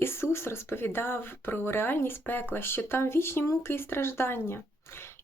Ісус розповідав про реальність пекла, що там вічні муки і страждання,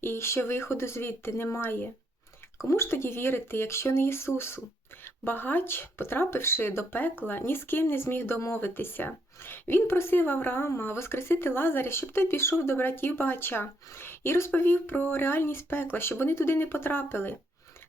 і що виходу звідти немає. Кому ж тоді вірити, якщо не Ісусу? Багач, потрапивши до пекла, ні з ким не зміг домовитися. Він просив Авраама воскресити Лазаря, щоб той пішов до братів багача, і розповів про реальність пекла, щоб вони туди не потрапили.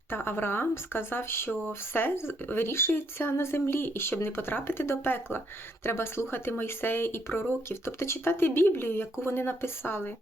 Та Авраам сказав, що все вирішується на землі, і щоб не потрапити до пекла, треба слухати Мойсея і пророків, тобто читати Біблію, яку вони написали.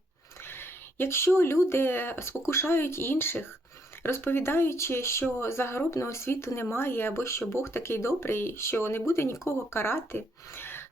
Якщо люди спокушають інших, розповідаючи, що загробного світу немає, або що Бог такий добрий, що не буде нікого карати,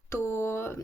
то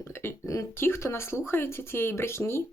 ті, хто наслухаються цієї брехні,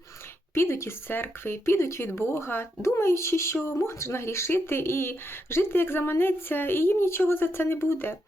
підуть із церкви, підуть від Бога, думаючи, що можна грішити і жити як заманеться, і їм нічого за це не буде.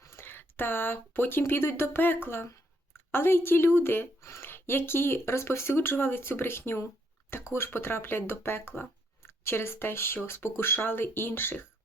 Та потім підуть до пекла. Але й ті люди, які розповсюджували цю брехню, також потраплять до пекла через те, що спокушали інших.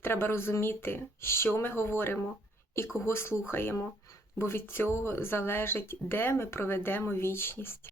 Треба розуміти, що ми говоримо і кого слухаємо, бо від цього залежить, де ми проведемо вічність.